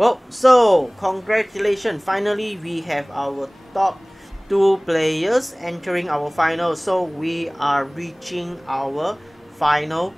Well, so congratulations. Finally, we have our top two players entering our final. So we are reaching our final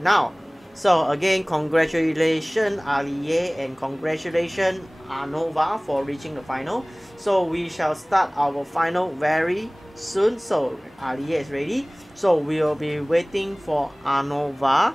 now. So again, congratulations Alie and congratulations Anova for reaching the final. So we shall start our final very soon. So Alie is ready. So we'll be waiting for Anova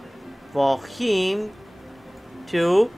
for him to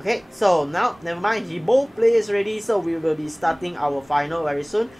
Okay, so now, never mind, he both players ready, so we will be starting our final very soon.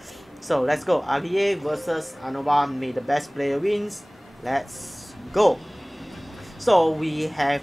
So let's go, Alie versus Anova, may the best player wins. Let's go. So we have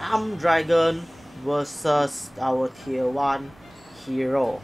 Armed Dragon versus our tier 1 hero.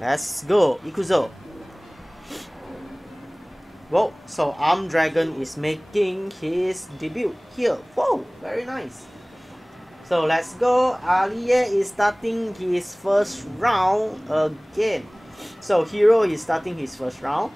Let's go, Ikuzo. Whoa, so Armed Dragon is making his debut here. Whoa, very nice. So let's go. Alie is starting his first round again. So Hero is starting his first round.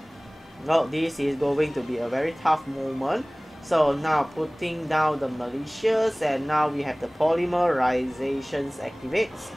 Well, this is going to be a very tough moment. So now putting down the malicious and now we have the polymerizations activates.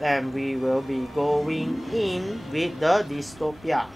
And we will be going in with the dystopia.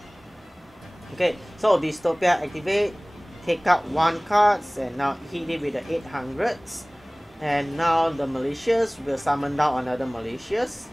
Okay, so dystopia activate, take out one cards and now hit it with the 800s. And now the malicious will summon down another malicious.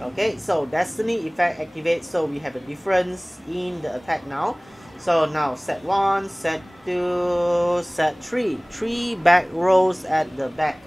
Okay, so destiny effect activates so we have a difference in the attack now. So now set 1, set 2, set 3. 3 back rows at the back.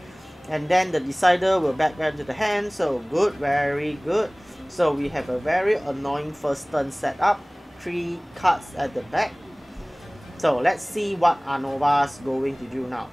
And then the decider will back into the hand. So good, very good. So we have a very annoying first turn setup. 3 cards at the back. So let's see what Anova's going to do now.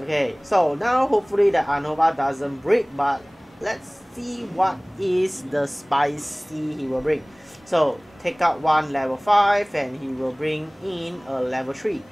Okay, so now hopefully the Anova doesn't break, but let's see what is the spicy he will bring. So take out one level 5 and he will bring in a level 3.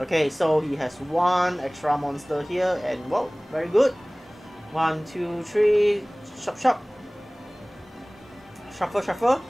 Okay, so he has one extra monster here and whoa, very good. One, two, three, shop, shop. Shuffle, shuffle.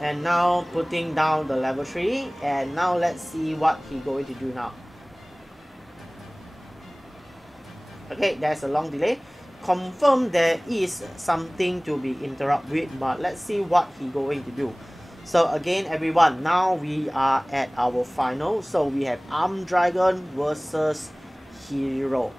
And now putting down the level 3 and now let's see what he going to do now. Okay, there's a long delay. Confirm there is something to be interrupt with but let's see what he going to do. So again everyone now we are at our final. So we have armed dragon versus hero.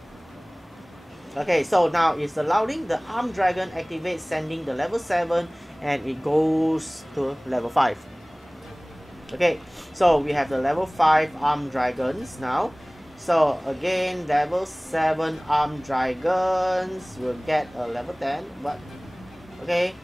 Okay so now it's allowing the armed dragon activate sending the level 7 and it goes to level 5 okay so we have the level 5 armed dragons now so again, level 7 armed dragons will get a level 10, but okay.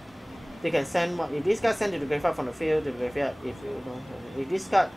They can send one if this card sent to the graveyard from the field to the graveyard if you don't if this card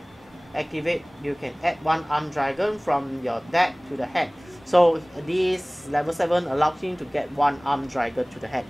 activate you can add one armed dragon from your deck to the hand. So this level 7 allows him to get one armed dragon to the hand.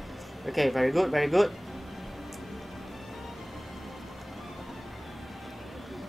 Okay, very good, very good.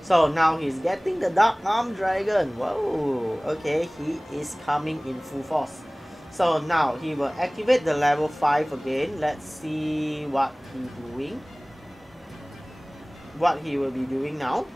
So now he's getting the Dark Armed Dragon. Whoa, okay, he is coming in full force. So now he will activate the level 5 again. Let's see what he doing. What he will be doing now.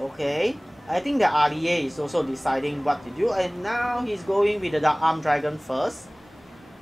Okay. I think the Alie is also deciding what to do and now he's going with the Dark Armed Dragon first.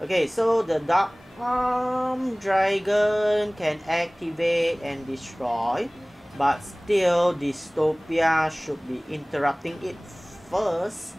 Okay, so the Dark Armed Dragon can activate and destroy but still Dystopia should be interrupting it first.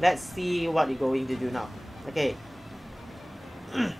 Let's see what he's going to do now. Okay.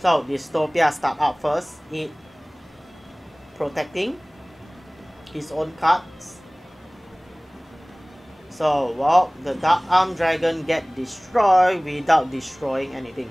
so Dystopia start out first. It protecting his own cards. So, well, the Dark Armed Dragon get destroyed without destroying anything.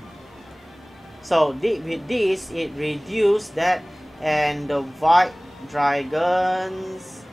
So, with this, it reduces that and the White Dragons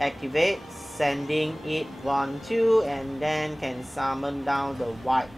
activate, sending it 1, 2, and then can summon down the White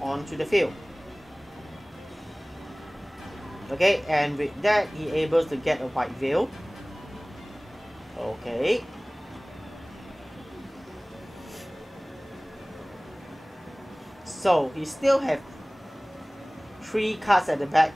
onto the field. Okay, and with that, he able to get a White Veil. Okay. So he still have three cards at the back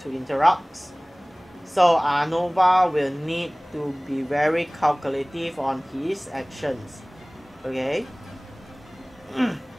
to interrupt. So Anova will need to be very calculative on his actions. Okay.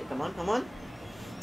okay, come on, come on.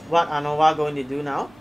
What Anova going to do now?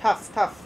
Tough, tough.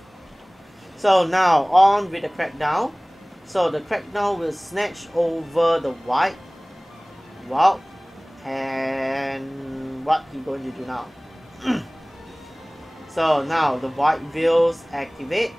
So now on with the crackdown. So the crackdown will snatch over the white. Wow. And what he going to do now? so now the white veils activates.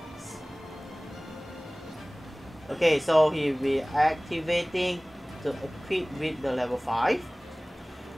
Okay, so he will be activating to equip with the level 5.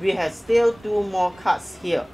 We have still two more cards here.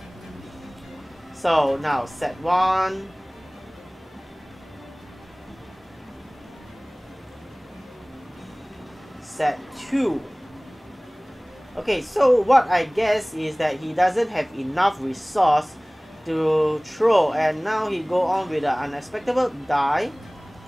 So now set 1, set 2. Okay, so what I guess is that he doesn't have enough resource to throw and now he go on with an unexpected Dai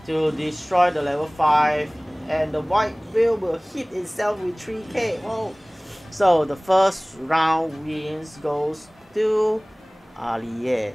to destroy the level 5 and the white veil will hit itself with 3k. Oh. So the first round wins goes to uh, Alie.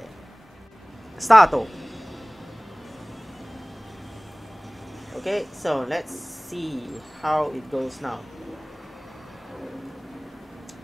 Starto. Okay, so let's see how it goes now.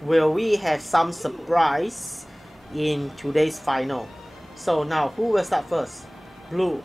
Will we have some surprise in today's final? So now, who will start first? Blue.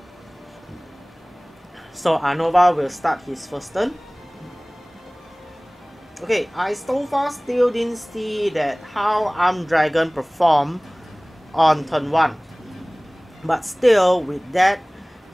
So Anova will start his first turn. Okay, I so far still didn't see that how Armed Dragon perform on turn 1. But still, with that,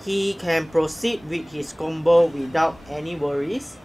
he can proceed with his combo without any worries.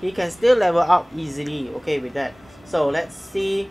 He can still level up easily okay with that. So let's see.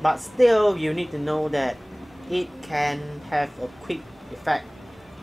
But still you need to know that it can have a quick effect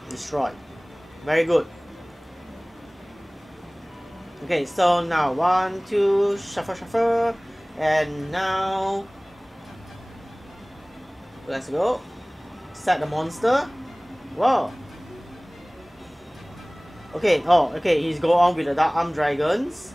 destroy very good okay so now one two shuffle shuffle and now let's go set the monster wow Okay, oh, okay, he's go on with the Dark Armed Dragons.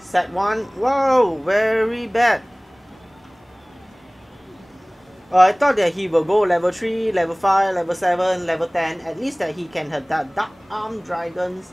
Set 1. Whoa, very bad. Uh, I thought that he will go level 3, level 5, level 7, level 10. At least that he can have that Dark Armed Dragons,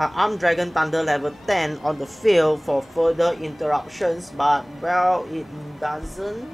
uh, Armed Dragon Thunder level 10 on the field for further interruptions. But, well, it doesn't.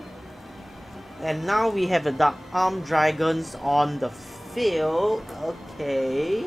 And now we have the Dark Armed Dragons on the field. Okay.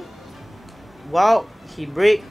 Wow, he break.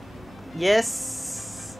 Yes.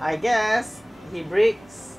I guess he breaks.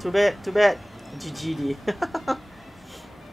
Too bad, too bad. GGD.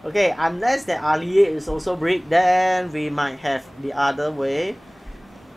okay, unless the Alie is also break, then we might have the other way.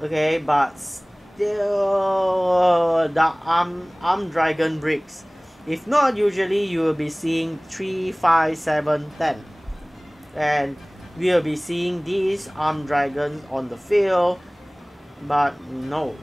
Okay, but still the arm arm dragon breaks. If not, usually you will be seeing 3, 5, 7, 10. And we'll be seeing these armed dragons on the field but no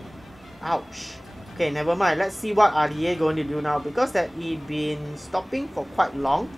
ouch okay never mind let's see what Alie going to do now because that he been stopping for quite long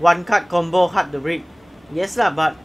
one card combo hard to break. Yes lah but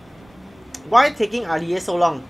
why taking Alie so long?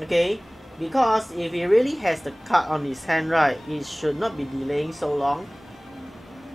Okay because if he really has the card on his hand right it should not be delaying so long.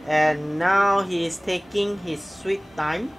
And now he is taking his sweet time.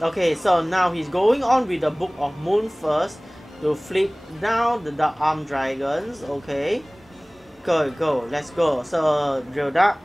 Okay so now he's going on with the book of moon first to flip down the dark armed dragons. Okay go go let's go. So drill that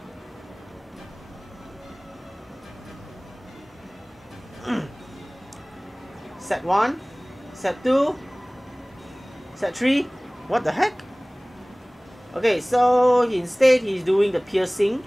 set one set two set three what the heck okay so instead he's doing the piercing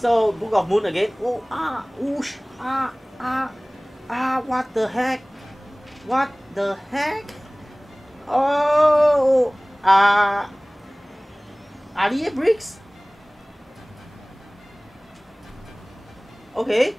so, Book of Moon again. Oh, ah, whoosh, ah, ah, ah, what the heck? What the heck? Oh, ah, uh, Alie bricks? Okay.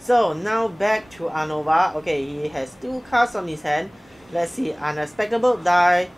So, now back to Anova. Okay, he has two cards on his hand. Let's see, Unexpected Dai,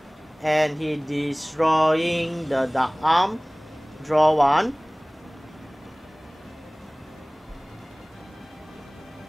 and he destroying the Dark Armed. Draw one.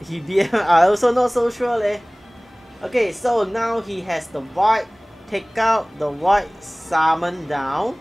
He DM, I also not so sure leh. Okay, so now he has the white, take out the white salmon down.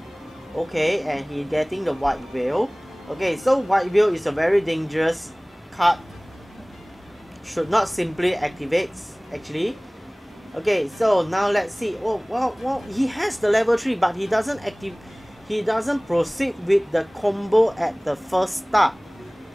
Okay, and he getting the white veil. Okay, so white veil is a very dangerous card. Should not simply activate, actually. Okay, so now let's see. Oh, well, well, he has the level 3, but he doesn't active he doesn't proceed with the combo at the first start.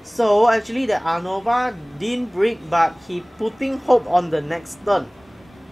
So actually the Anova didn't break but he putting hope on the next turn.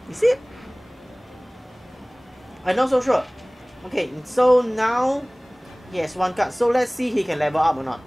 You see? I'm not so sure. Okay, so now he has one card. So let's see he can level up or not.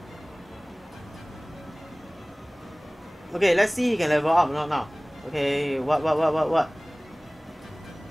Okay, let's see he can level up or not now. Okay, what, what, what, what, what?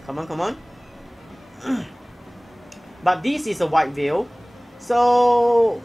Come on, come on. But this is a white veil. So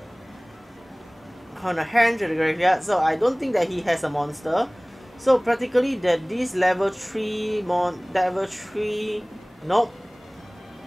on a hand graveyard. So I don't think that he has a monster. So practically that this level 3 mon level 3 nope.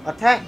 Attack.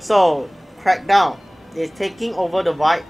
So crackdown is taking over the white.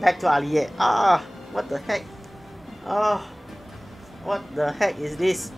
Back to Allier. Ah, what the heck? Ah. What the heck is this?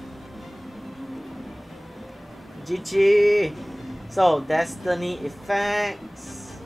GG! So, Destiny effects.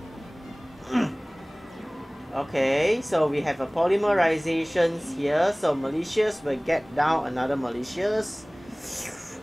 okay, so we have a polymerizations here. So, malicious will get down another malicious.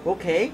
Okay.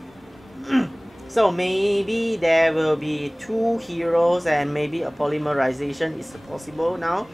so, maybe there will be two heroes and maybe a polymerization is possible now.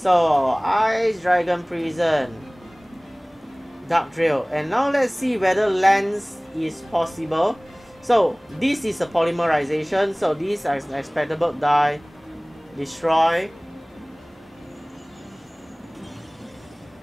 So, Ice Dragon Prison. Dark Drill. And now let's see whether lens is possible. So this is a polymerization. So these are expectable die, destroy.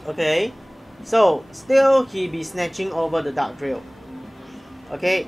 Okay. So still he be snatching over the Dark Drill. Okay.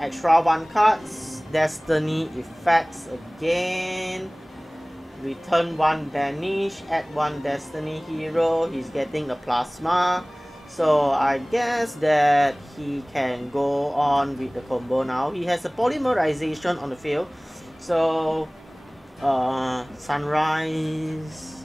Extra one cards. Destiny effects again return one banish, add one destiny hero, he's getting the plasma. So I guess that he can go on with the combo now. He has a polymerization on the field. So uh, sunrise,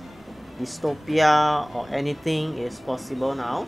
dystopia or anything is possible now.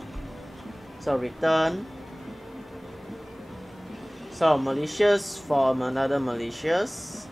So return. So malicious from another malicious.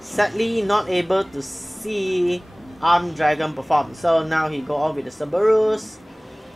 sadly not able to see Armed Dragon perform. So now he go on with the Cerberus.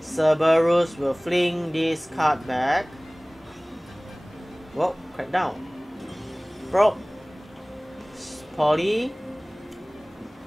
Cerberus will fling this card back. Whoa, crack down. Probe. Poly.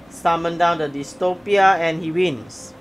Summon down the Dystopia and he wins.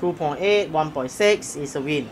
2.8, 1.6 is a win.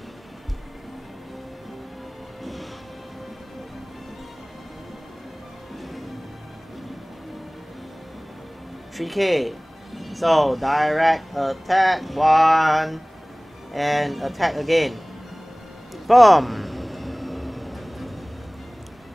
3k so direct attack one and attack again. Boom.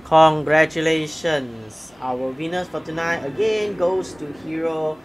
Congratulations. Our winners for tonight again goes to hero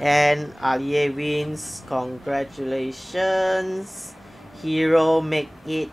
and Allier wins. Congratulations. Hero make it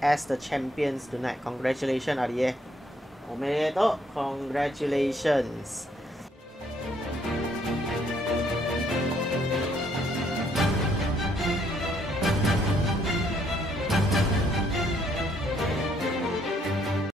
as the champions tonight. Congratulations Allier Omedeto. Congratulations